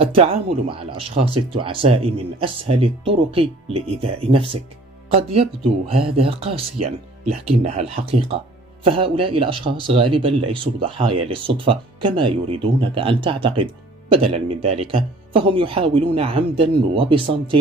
التعامل مع الأشخاص التعساء من أسهل الطرق لإيذاء نفسك. قد يبدو هذا قاسيا لكنها الحقيقة. فهؤلاء الأشخاص غالبا ليسوا ضحايا للصدفة كما يريدونك أن تعتقد. بدلا من ذلك فهم يحاولون عمدا وبصمت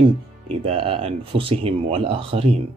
إيذاء أنفسهم والآخرين.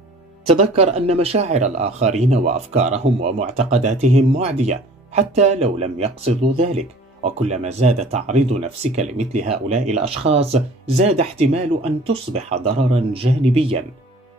تذكر أن مشاعر الآخرين وأفكارهم ومعتقداتهم معدية حتى لو لم يقصدوا ذلك. وكلما زاد تعريض نفسك لمثل هؤلاء الأشخاص زاد احتمال أن تصبح ضررا جانبيا.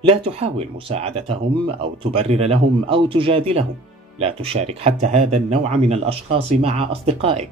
لا تحاول مساعدتهم أو تبرر لهم أو تجادلهم. لا تشارك حتى هذا النوع من الأشخاص مع أصدقائك.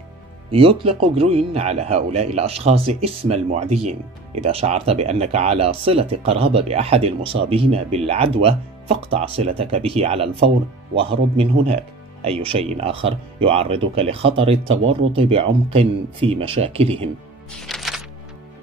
يطلق جروين على هؤلاء الأشخاص اسم المعديين. إذا شعرت بأنك على صلة قرابة بأحد المصابين بالعدوى فاقطع صلتك به على الفور واهرب من هناك. أي شيء آخر يعرضك لخطر التورط بعمق في مشاكلهم.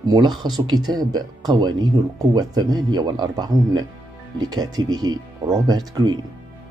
ملخص كتاب قوانين القوة الثمانية والأربعون لكاتبه روبرت جرين.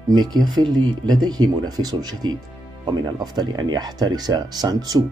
ميكيافيلي لديه منافس جديد ومن الأفضل أن يحترس سان تزو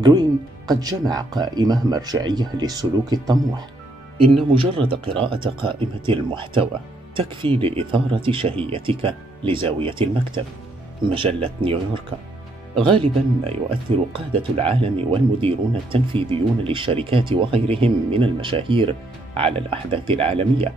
جرين قد جمع قائمة مرجعية للسلوك الطموح. إن مجرد قراءة قائمة المحتوى تكفي لإثارة شهيتك لزاوية المكتب. مجلة نيويورك. غالبا ما يؤثر قادة العالم والمديرون التنفيذيون للشركات وغيرهم من المشاهير على الأحداث العالمية.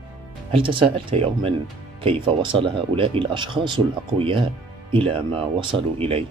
هل تساءلت يوما كيف وصل هؤلاء الأشخاص الأقوياء إلى ما وصلوا إليه؟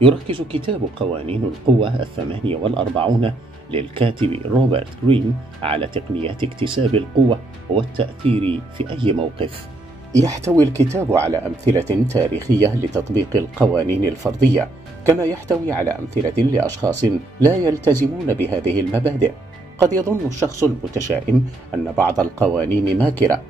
يركز كتاب قوانين القوة الثمانية والأربعون للكاتب روبرت جرين على تقنيات اكتساب القوة والتأثير في أي موقف. يحتوي الكتاب على أمثلة تاريخية لتطبيق القوانين الفردية كما يحتوي على أمثلة لأشخاص لا يلتزمون بهذه المبادئ. قد يظن الشخص المتشائم أن بعض القوانين ماكرة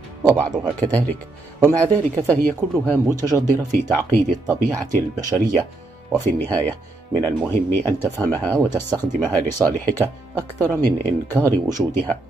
وبعضها كذلك. ومع ذلك فهي كلها متجذرة في تعقيد الطبيعة البشرية. وفي النهاية من المهم أن تفهمها وتستخدمها لصالحك أكثر من إنكار وجودها.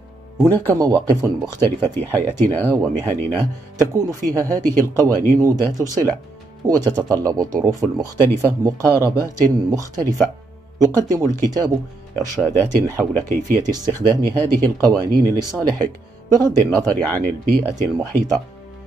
هناك مواقف مختلفة في حياتنا ومهننا تكون فيها هذه القوانين ذات صلة وتتطلب الظروف المختلفة مقاربات مختلفة. يقدم الكتاب إرشادات حول كيفية استخدام هذه القوانين لصالحك بغض النظر عن البيئة المحيطة.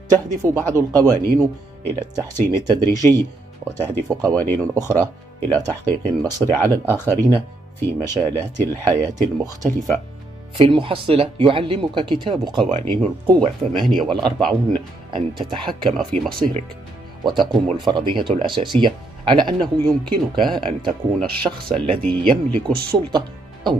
تهدف بعض القوانين إلى التحسين التدريجي وتهدف قوانين أخرى إلى تحقيق النصر على الآخرين في مجالات الحياة المختلفة. في المحصلة يعلمك كتاب قوانين القوة 48 أن تتحكم في مصيرك وتقوم الفرضية الأساسية على أنه يمكنك أن تكون الشخص الذي يملك السلطة أو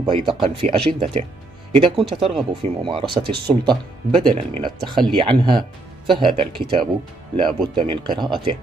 بيدقا في أجندته. إذا كنت ترغب في ممارسة السلطة بدلا من التخلي عنها فهذا الكتاب لا بد من قراءته.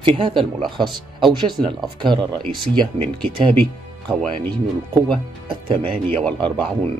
في هذا الملخص أوجزنا الأفكار الرئيسية من كتاب قوانين القوة الثمانية والأربعون.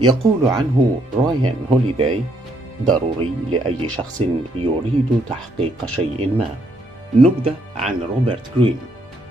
يقول عنه رايان هوليداي ضروري لأي شخص يريد تحقيق شيء ما. نبذة عن روبرت جرين.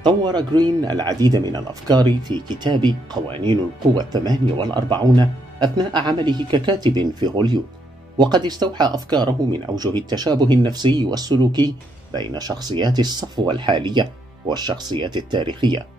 طور جرين العديد من الأفكار في كتاب قوانين القوة الثمانية والأربعون أثناء عمله ككاتب في هوليود. وقد استوحى أفكاره من أوجه التشابه النفسي والسلوكي بين شخصيات الصفوة الحالية والشخصيات التاريخية.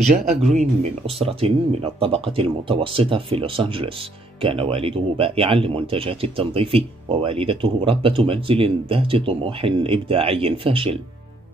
جاء جرين من أسرة من الطبقة المتوسطة في لوس أنجلوس. كان والده بائعا لمنتجات التنظيف ووالدته ربة منزل ذات طموح إبداعي فاشل.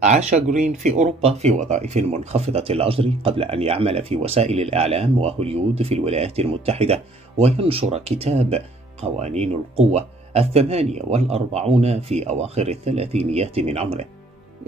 عاش جرين في أوروبا في وظائف منخفضة الأجر قبل أن يعمل في وسائل الإعلام وهوليود في الولايات المتحدة ونشر كتاب قوانين القوة الثمانية والأربعون في أواخر الثلاثينيات من عمره.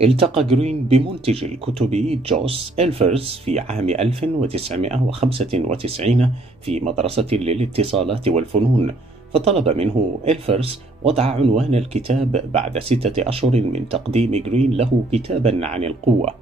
التقى جرين بمنتج الكتب جوس إلفرز في عام 1995 في مدرسة للاتصالات والفنون. فطلب منه إلفرز وضع عنوان الكتاب بعد ستة أشهر من تقديم جرين له كتابا عن القوة.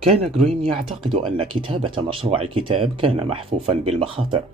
كان جرين يعتقد أن كتابة مشروع كتاب كان محفوفا بالمخاطر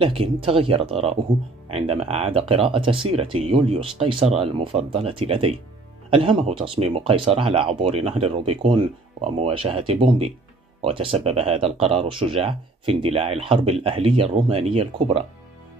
لكن تغيرت آراؤه عندما أعاد قراءة سيرة يوليوس قيصر المفضلة لديه. ألهمه تصميم قيصر على عبور نهر الروبيكون ومواجهة بومبي وتسبب هذا القرار الشجاع في اندلاع الحرب الأهلية الرومانية الكبرى.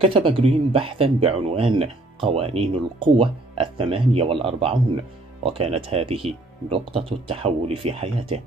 كتب جرين بحثا بعنوان قوانين القوة الثمانية والأربعون وكانت هذه نقطة التحول في حياته.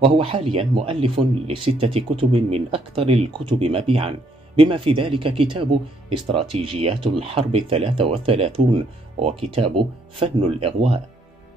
وهو حاليا مؤلف لستة كتب من أكثر الكتب مبيعا بما في ذلك كتاب استراتيجيات الحرب الثلاثة والثلاثون وكتاب فن الإغواء.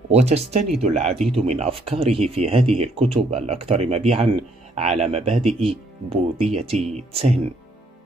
وتستند العديد من أفكاره في هذه الكتب الأكثر مبيعا على مبادئ بوذية تسين.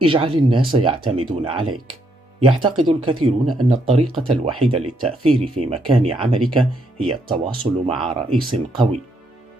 اجعل الناس يعتمدون عليك. يعتقد الكثيرون أن الطريقة الوحيدة للتأثير في مكان عملك هي التواصل مع رئيس قوي.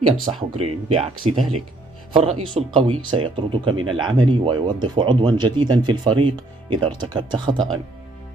ينصح جرين بعكس ذلك. فالرئيس القوي سيطردك من العمل ويوظف عضوا جديدا في الفريق إذا ارتكبت خطأ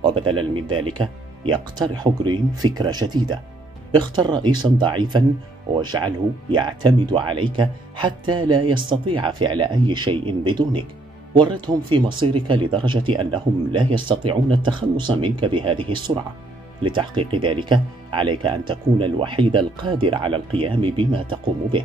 وبدلا من ذلك يقترح جرين فكرة جديدة. اختر رئيسا ضعيفا واجعله يعتمد عليك حتى لا يستطيع فعل أي شيء بدونك. ورتهم في مصيرك لدرجة أنهم لا يستطيعون التخلص منك بهذه السرعة. لتحقيق ذلك عليك أن تكون الوحيد القادر على القيام بما تقوم به.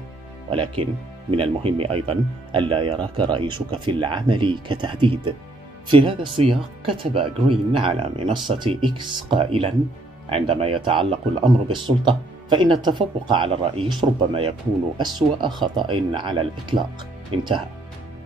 ولكن من المهم أيضا ألا يراك رئيسك في العمل كتهديد. في هذا السياق كتب جرين على منصة إكس قائلا عندما يتعلق الأمر بالسلطة فإن التفوق على الرئيس ربما يكون أسوأ خطأ على الإطلاق. انتهى.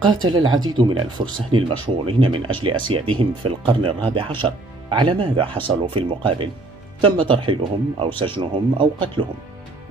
قاتل العديد من الفرسان المشهورين من أجل أسيادهم في القرن الرابع عشر. على ماذا حصلوا في المقابل؟ تم ترحيلهم أو سجنهم أو قتلهم.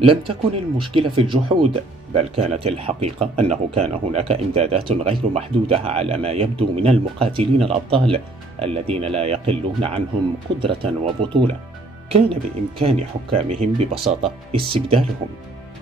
لم تكن المشكلة في الجحود بل كانت الحقيقة أنه كان هناك إمدادات غير محدودة على ما يبدو من المقاتلين الأبطال الذين لا يقلون عنهم قدرة وبطولة. كان بإمكان حكامهم ببساطة استبدالهم.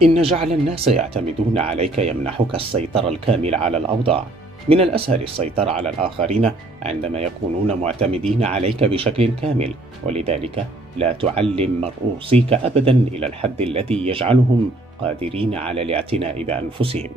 إن جعل الناس يعتمدون عليك يمنحك السيطرة الكاملة على الأوضاع. من الأسهل السيطرة على الآخرين عندما يكونون معتمدين عليك بشكل كامل ولذلك لا تعلم مرؤوسيك أبدا إلى الحد الذي يجعلهم قادرين على الاعتناء بأنفسهم.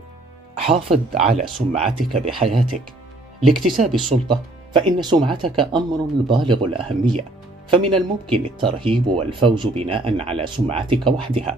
حافظ على سمعتك بحياتك. لاكتساب السلطة فإن سمعتك أمر بالغ الأهمية. فمن الممكن الترهيب والفوز بناء على سمعتك وحدها.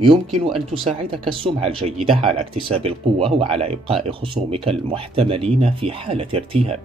يمكن أن تساعدك السمعة الجيدة على اكتساب القوة وعلى إبقاء خصومك المحتملين في حالة ارتياب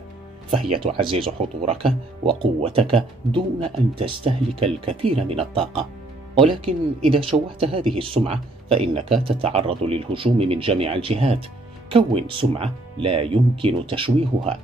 فهي تعزز حضورك وقوتك دون أن تستهلك الكثير من الطاقة. ولكن إذا شوهت هذه السمعة فإنك تتعرض للهجوم من جميع الجهات. كون سمعة لا يمكن تشويهها.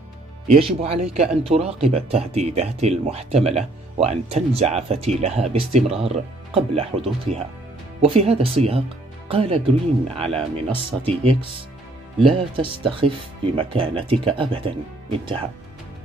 يجب عليك أن تراقب التهديدات المحتملة وأن تنزع فتيلها باستمرار قبل حدوثها. وفي هذا السياق قال جرين على منصة إكس لا تستخف بمكانتك أبدا. انتهى.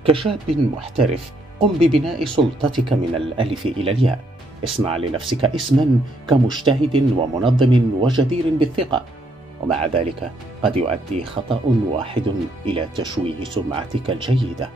كشاب محترف قم ببناء سلطتك من الألف إلى الياء. اصنع لنفسك اسما كمجتهد ومنظم وجدير بالثقة. ومع ذلك قد يؤدي خطأ واحد إلى تشويه سمعتك الجيدة.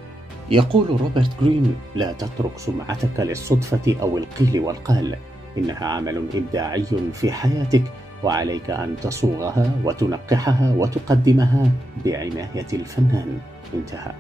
يقول روبرت جرين لا تترك سمعتك للصدفة أو القيل والقال. إنها عمل إبداعي في حياتك وعليك أن تصوغها وتنقحها وتقدمها بعناية الفنان. انتهى.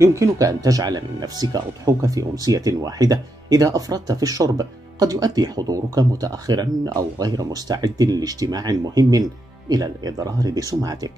يمكنك أن تجعل من نفسك أضحوك في أمسية واحدة. إذا أفردت في الشرب قد يؤدي حضورك متأخرا أو غير مستعد لاجتماع مهم. إلى الإضرار بسمعتك.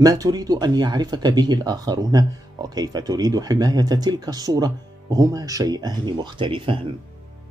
ما تريد أن يعرفك به الآخرون وكيف تريد حماية تلك الصورة؟ هما شيئان مختلفان.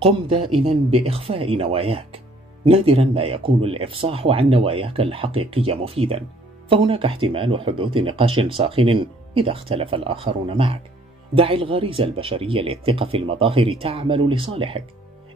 قم دائما بإخفاء نواياك. نادرا ما يكون الإفصاح عن نواياك الحقيقية مفيدا. فهناك احتمال حدوث نقاش ساخن إذا اختلف الآخرون معك. دع الغريزة البشرية للثقة في المظاهر تعمل لصالحك.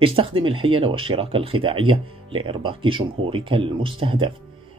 استخدم الحيل والشراكة الخداعية لإرباك جمهورك المستهدف.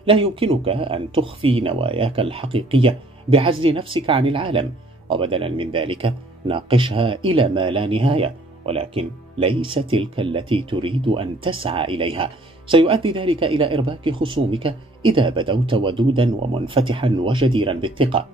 لا يمكنك أن تخفي نواياك الحقيقية بعزل نفسك عن العالم وبدلا من ذلك ناقشها إلى ما لا نهاية ولكن ليس تلك التي تريد أن تسعى إليها. سيؤدي ذلك إلى إرباك خصومك إذا بدوت ودودا ومنفتحا وجديرا بالثقة.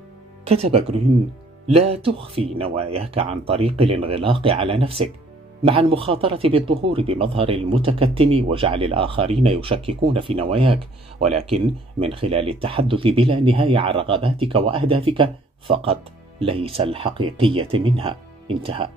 كتب جرين لا تخفي نواياك عن طريق الانغلاق على نفسك. مع المخاطرة بالظهور بمظهر المتكتم وجعل الآخرين يشككون في نواياك. ولكن من خلال التحدث بلا نهاية عن رغباتك وأهدافك فقط ليس الحقيقية منها. انتهى.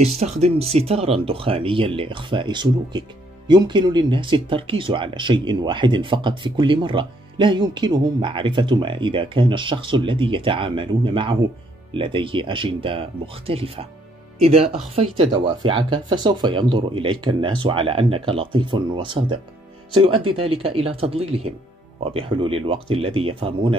استخدم ستارا دخانيا لإخفاء سلوكك. يمكن للناس التركيز على شيء واحد فقط في كل مرة. لا يمكنهم معرفة ما إذا كان الشخص الذي يتعاملون معه لديه أجندة مختلفة. إذا أخفيت دوافعك فسوف ينظر إليك الناس على أنك لطيف وصادق. سيؤدي ذلك إلى تضليلهم وبحلول الوقت الذي يفهمون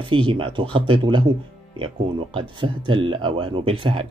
فيه ما تخطط له يكون قد فات الأوان بالفعل.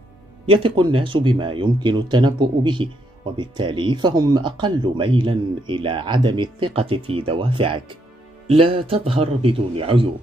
يثق الناس بما يمكن التنبؤ به وبالتالي فهم أقل ميلا إلى عدم الثقة في دوافعك. لا تظهر بدون عيوب.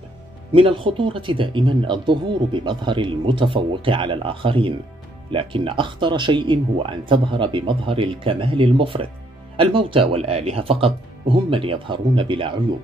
من الخطورة دائما الظهور بمظهر المتفوق على الآخرين. لكن أخطر شيء هو أن تظهر بمظهر الكمال المفرط. الموتى والآلهة فقط هم من يظهرون بلا عيوب.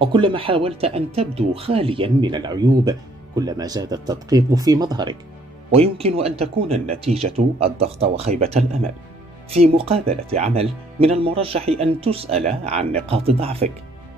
وكلما حاولت أن تبدو خاليا من العيوب كلما زاد التدقيق في مظهرك. ويمكن أن تكون النتيجة الضغط وخيبة الأمل. في مقابلة عمل من المرجح أن تسأل عن نقاط ضعفك.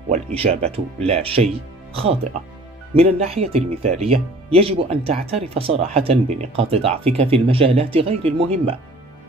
والإجابة لا شيء خاطئة. من الناحية المثالية يجب أن تعترف صراحة بنقاط ضعفك في المجالات غير المهمة.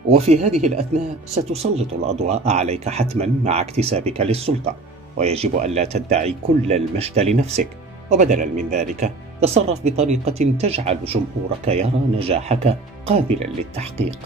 وفي هذه الأثناء ستسلط الأضواء عليك حتما مع اكتسابك للسلطة. ويجب أن لا تدعي كل المجد لنفسك. وبدلا من ذلك تصرف بطريقة تجعل جمهورك يرى نجاحك قابلا للتحقيق.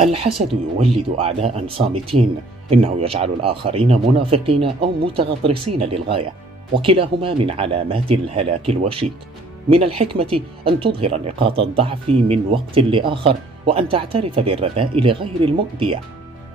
الحسد يولد أعداء صامتين إنه يجعل الآخرين منافقين أو متغطرسين للغاية. وكلاهما من علامات الهلاك الوشيك. من الحكمة أن تظهر نقاط الضعف من وقت لآخر وأن تعترف بالرذائل غير المؤذية.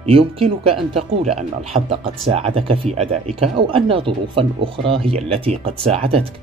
يمكنك أن تقول أن الحظ قد ساعدك في أدائك أو أن ظروفا أخرى هي التي قد ساعدتك.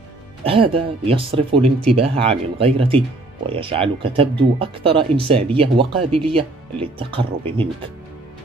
هذا يصرف الانتباه عن الغيرة ويجعلك تبدو أكثر إنسانية وقابلية للتقرب منك.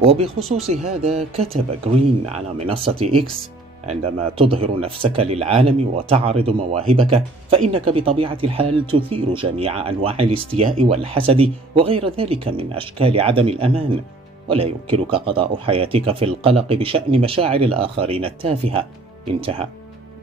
وبخصوص هذا كتب جرين على منصة إكس عندما تظهر نفسك للعالم وتعرض مواهبك فإنك بطبيعة الحال تثير جميع أنواع الاستياء والحسد وغير ذلك من أشكال عدم الأمان. ولا يمكنك قضاء حياتك في القلق بشأن مشاعر الآخرين التافهة. انتهى.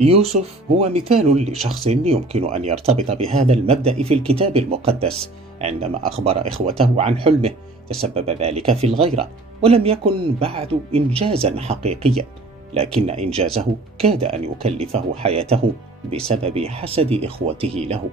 يوسف هو مثال لشخص يمكن أن يرتبط بهذا المبدأ في الكتاب المقدس. عندما أخبر إخوته عن حلمه تسبب ذلك في الغيرة ولم يكن بعد إنجازا حقيقيا. لكن إنجازه كاد أن يكلفه حياته بسبب حسد إخوته له.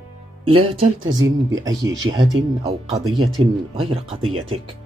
لا تلتزم بأي جهة أو قضية غير قضيتك.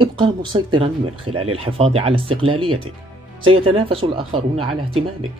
ابقى مسيطرا من خلال الحفاظ على استقلاليتك. سيتنافس الآخرون على اهتمامك.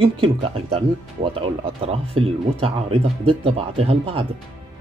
يمكنك أيضا وضع الأطراف المتعارضة ضد بعضها البعض.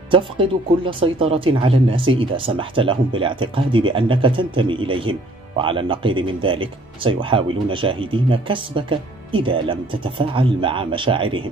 تفقد كل سيطرة على الناس إذا سمحت لهم بالاعتقاد بأنك تنتمي إليهم. وعلى النقيض من ذلك سيحاولون جاهدين كسبك إذا لم تتفاعل مع مشاعرهم.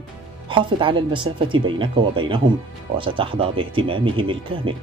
حافظ على المسافة بينك وبينهم وستحظى باهتمامهم الكامل.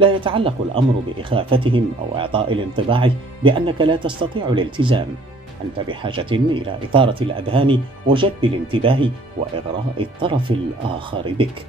لا يتعلق الأمر بإخافتهم أو إعطاء الانطباع بأنك لا تستطيع الالتزام. أنت بحاجة إلى إثارة الأذهان وجذب الانتباه وإغراء الطرف الآخر بك.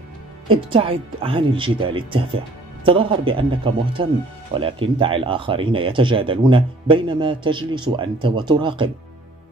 ابتعد عن الجدال التافه. تظاهر بأنك مهتم ولكن دع الآخرين يتجادلون بينما تجلس أنت وتراقب.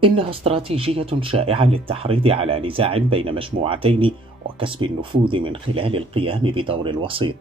إنها استراتيجية شائعة للتحريض على نزاع بين مجموعتين وكسب النفوذ من خلال القيام بدور الوسيط.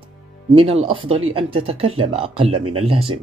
من الأفضل أن تتكلم أقل من اللازم.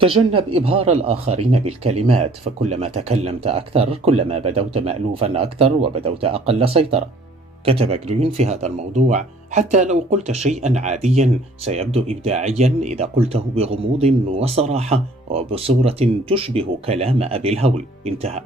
تجنب إبهار الآخرين بالكلمات فكلما تكلمت أكثر كلما بدوت مألوفا أكثر وبدوت أقل سيطرة. كتب جرين في هذا الموضوع حتى لو قلت شيئا عاديا سيبدو إبداعيا إذا قلته بغموض وصراحة وبصورة تشبه كلام أبي الهول. انتهى.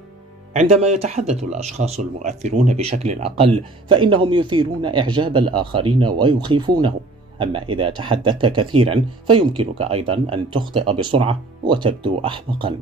عندما يتحدث الأشخاص المؤثرون بشكل أقل فإنهم يثيرون إعجاب الآخرين ويخيفونه. أما إذا تحدثت كثيرا فيمكنك أيضا أن تخطئ بسرعة وتبدو أحمقا.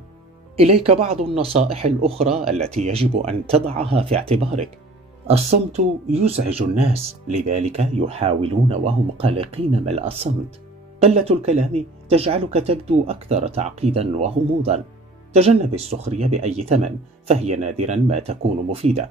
إليك بعض النصائح الأخرى التي يجب أن تضعها في اعتبارك. الصمت يزعج الناس لذلك يحاولون وهم قلقين ملء الصمت. قلة الكلام تجعلك تبدو أكثر تعقيدا وغموضا. تجنب السخرية بأي ثمن فهي نادرا ما تكون مفيدة.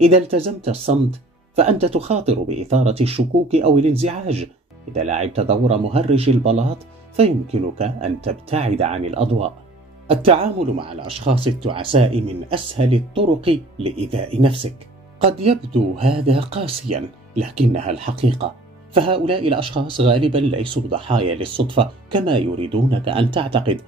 إذا التزمت الصمت فأنت تخاطر بإثارة الشكوك أو الانزعاج. إذا لعبت دور مهرج البلاط فيمكنك أن تبتعد عن الأضواء. التعامل مع الأشخاص التعساء من أسهل الطرق لإيذاء نفسك. قد يبدو هذا قاسيا لكنها الحقيقة. فهؤلاء الأشخاص غالبا ليسوا ضحايا للصدفة كما يريدونك أن تعتقد.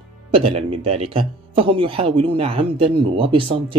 بدلا من ذلك فهم يحاولون عمدا وبصمت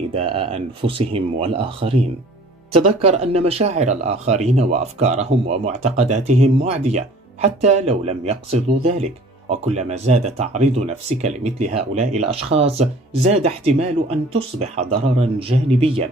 إيذاء أنفسهم والآخرين. تذكر أن مشاعر الآخرين وأفكارهم ومعتقداتهم معدية حتى لو لم يقصدوا ذلك. وكلما زاد تعريض نفسك لمثل هؤلاء الأشخاص زاد احتمال أن تصبح ضررا جانبيا.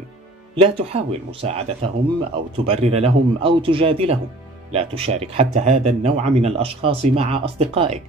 لا تحاول مساعدتهم أو تبرر لهم أو تجادلهم. لا تشارك حتى هذا النوع من الأشخاص مع أصدقائك.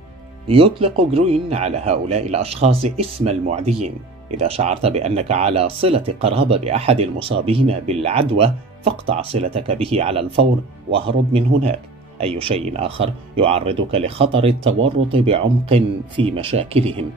يطلق جروين على هؤلاء الأشخاص اسم المعديين. إذا شعرت بأنك على صلة قرابة بأحد المصابين بالعدوى فاقطع صلتك به على الفور واهرب من هناك. أي شيء آخر يعرضك لخطر التورط بعمق في مشاكلهم.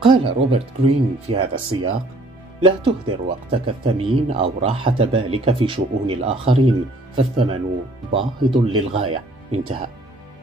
قال روبرت جرين في هذا السياق لا تهدر وقتك الثمين أو راحة بالك في شؤون الآخرين فالثمن باهظ للغاية. انتهى.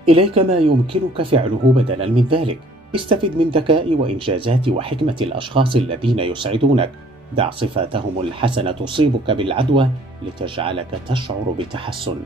إليك ما يمكنك فعله بدلا من ذلك. استفد من ذكاء وإنجازات وحكمة الأشخاص الذين يسعدونك. دع صفاتهم الحسنة تصيبك بالعدوى لتجعلك تشعر بتحسن.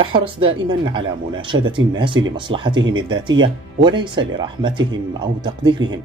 أحرص دائما على مناشدة الناس لمصلحتهم الذاتية وليس لرحمتهم أو تقديرهم.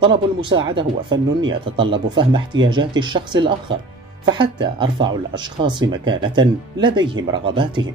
طلب المساعدة هو فن يتطلب فهم احتياجات الشخص الآخر فحتى أرفع الأشخاص مكانة لديهم رغباتهم.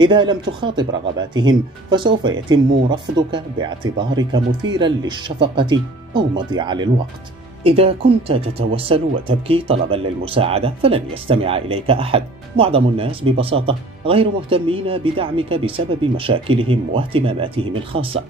إذا لم تخاطب رغباتهم فسوف يتم رفضك باعتبارك مثيرا للشفقة أو مضيع للوقت. إذا كنت تتوسل وتبكي طلبا للمساعدة فلن يستمع إليك أحد. معظم الناس ببساطة غير مهتمين بدعمك بسبب مشاكلهم واهتماماتهم الخاصة.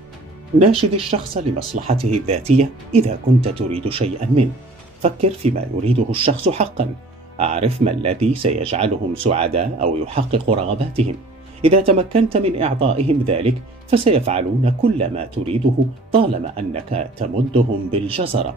ناشد الشخص لمصلحته الذاتية إذا كنت تريد شيئا منه. فكر فيما يريده الشخص حقا. أعرف ما الذي سيجعلهم سعداء أو يحقق رغباتهم. إذا تمكنت من إعطائهم ذلك فسيفعلون كل ما تريده طالما أنك تمدهم بالجزرة.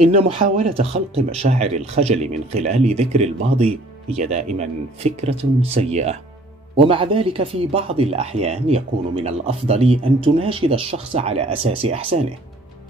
إن محاولة خلق مشاعر الخجل من خلال ذكر الماضي هي دائما فكرة سيئة. ومع ذلك في بعض الأحيان يكون من الأفضل أن تناشد الشخص على أساس إحسانه.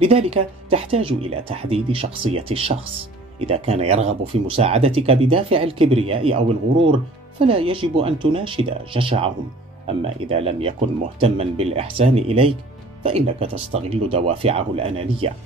لذلك تحتاج إلى تحديد شخصية الشخص. إذا كان يرغب في مساعدتك بدافع الكبرياء أو الغرور فلا يجب أن تناشد جشعهم. أما إذا لم يكن مهتما بالإحسان إليك فإنك تستغل دوافعه الأنانية.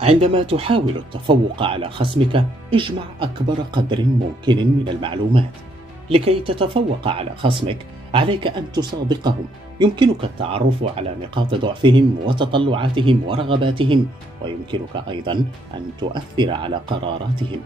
عندما تحاول التفوق على خصمك اجمع أكبر قدر ممكن من المعلومات. لكي تتفوق على خصمك عليك أن تصادقهم. يمكنك التعرف على نقاط ضعفهم وتطلعاتهم ورغباتهم ويمكنك أيضا أن تؤثر على قراراتهم.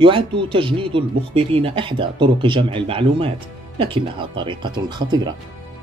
يعد تجنيد المخبرين إحدى طرق جمع المعلومات لكنها طريقة خطيرة.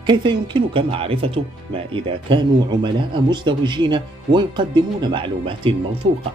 كيف يمكنك معرفة ما إذا كانوا عملاء مزدوجين ويقدمون معلومات موثوقة؟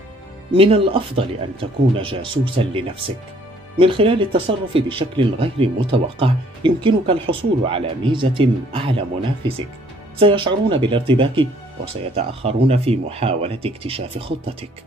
من الأفضل أن تكون جاسوسا لنفسك. من خلال التصرف بشكل غير متوقع يمكنك الحصول على ميزة أعلى منافسك. سيشعرون بالارتباك وسيتأخرون في محاولة اكتشاف خطتك.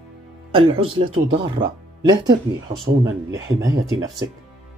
العزلة ضارة لا تبني حصونا لحماية نفسك.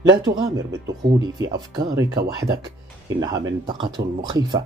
لا تغامر بالدخول في أفكارك وحدك إنها منطقة مخيفة.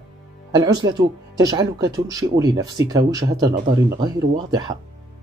العزلة تجعلك تنشئ لنفسك وجهة نظر غير واضحة.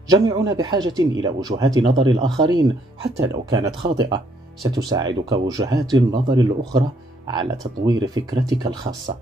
جميعنا بحاجة إلى وجهات نظر الآخرين حتى لو كانت خاطئة. ستساعدك وجهات النظر الأخرى على تطوير فكرتك الخاصة.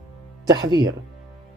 تحذير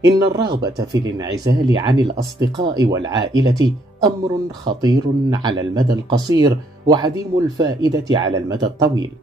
إن الرغبة في الانعزال عن الأصدقاء والعائلة أمر خطير على المدى القصير وعديم الفائدة على المدى الطويل.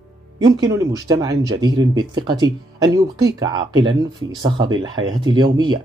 يمكن لمجتمع جدير بالثقة أن يبقيك عاقلا في صخب الحياة اليومية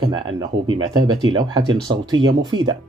كما أنه بمثابة لوحة صوتية مفيدة.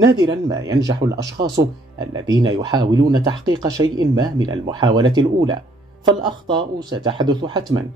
نادرا ما ينجح الأشخاص الذين يحاولون تحقيق شيء ما من المحاولة الأولى فالأخطاء ستحدث حتما.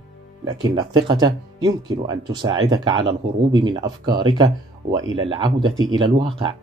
لكن الثقة يمكن أن تساعدك على الهروب من أفكارك وإلى العودة إلى الواقع.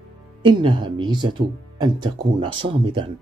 إنها ميزة أن تكون صامدا.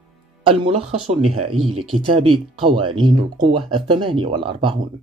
الملخص النهائي لكتاب قوانين القوة الثمانية والأربعون.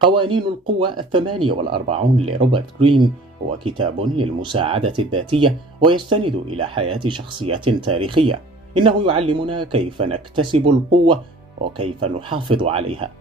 قوانين القوة الثمانية والأربعون لروبرت جرين هو كتاب للمساعدة الذاتية ويستند إلى حياة شخصيات تاريخية. إنه يعلمنا كيف نكتسب القوة وكيف نحافظ عليها.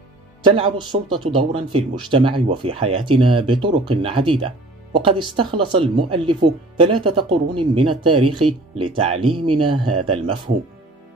تلعب السلطة دورا في المجتمع وفي حياتنا بطرق عديدة. وقد استخلص المؤلف ثلاثة قرون من التاريخ لتعليمنا هذا المفهوم.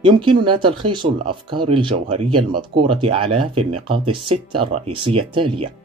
يمكننا تلخيص الأفكار الجوهرية المذكورة أعلى في النقاط الست الرئيسية التالية.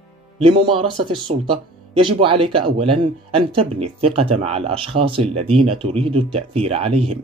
لممارسة السلطة يجب عليك أولا أن تبني الثقة مع الأشخاص الذين تريد التأثير عليهم.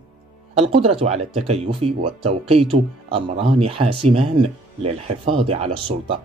القدرة على التكيف والتوقيت أمران حاسمان للحفاظ على السلطة.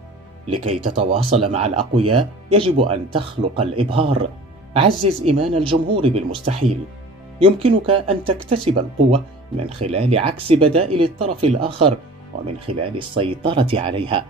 لكي تتواصل مع الأقوياء يجب أن تخلق الإبهار. عزز إيمان الجمهور بالمستحيل. يمكنك أن تكتسب القوة من خلال عكس بدائل الطرف الآخر ومن خلال السيطرة عليها.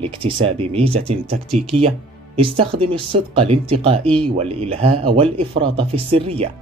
لاكتساب ميزة تكتيكية استخدم الصدق الانتقائي والإلهاء والإفراط في السرية.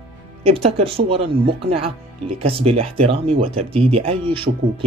ابتكر صورا مقنعة لكسب الاحترام وتبديد أي شكوك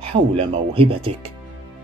حول موهبتك.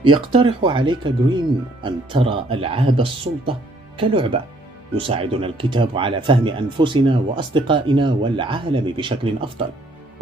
يقترح عليك جرين أن ترى ألعاب السلطة كلعبة. يساعدنا الكتاب على فهم أنفسنا وأصدقائنا والعالم بشكل أفضل.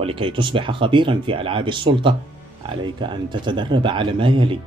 ولكي تصبح خبيرا في ألعاب السلطة عليك أن تتدرب على ما يلي.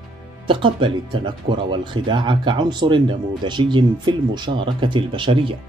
تقبل التنكر والخداع كعنصر نموذجي في المشاركة البشرية.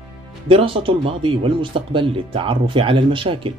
دراسة الماضي والمستقبل للتعرف على المشاكل.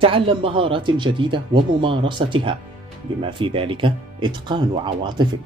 تعلم مهارات جديدة وممارستها. بما في ذلك إتقان عواطفك.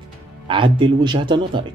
عدل وجهة نظرك.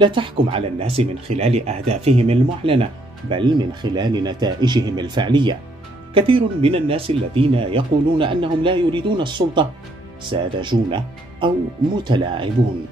لا تحكم على الناس من خلال أهدافهم المعلنة بل من خلال نتائجهم الفعلية. كثير من الناس الذين يقولون أنهم لا يريدون السلطة ساذجون أو متلاعبون.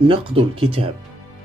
نقد الكتاب.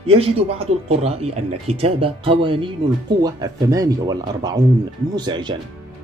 يجد بعض القراء أن كتاب قوانين القوة الثمانية والأربعون مزعجا.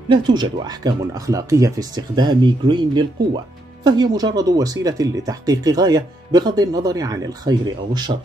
لا توجد أحكام أخلاقية في استخدام جرين للقوة فهي مجرد وسيلة لتحقيق غاية بغض النظر عن الخير أو الشر.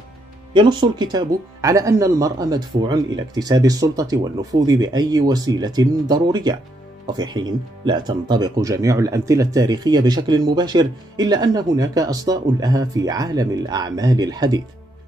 ينص الكتاب على أن المرء مدفوع إلى اكتساب السلطة والنفوذ بأي وسيلة ضرورية. وفي حين لا تنطبق جميع الأمثلة التاريخية بشكل مباشر إلا أن هناك أصداء لها في عالم الأعمال الحديث.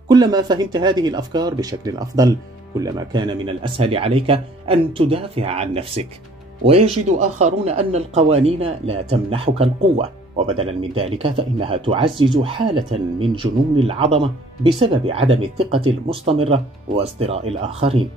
كلما فهمت هذه الأفكار بشكل أفضل كلما كان من الأسهل عليك أن تدافع عن نفسك. ويجد آخرون أن القوانين لا تمنحك القوة وبدلا من ذلك فإنها تعزز حالة من جنون العظمة بسبب عدم الثقة المستمرة وازدراء الآخرين.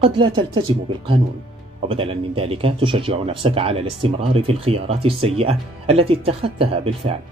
قد لا تلتزم بالقانون. وبدلا من ذلك تشجع نفسك على الاستمرار في الخيارات السيئة التي اتخذتها بالفعل.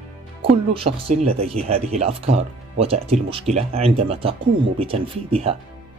كل شخص لديه هذه الأفكار وتأتي المشكلة عندما تقوم بتنفيذها.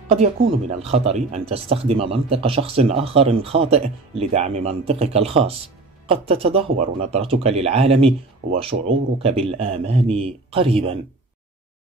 قد يكون من الخطر أن تستخدم منطق شخص آخر خاطئ لدعم منطقك الخاص. قد تتدهور نظرتك للعالم وشعورك بالآمان قريبا.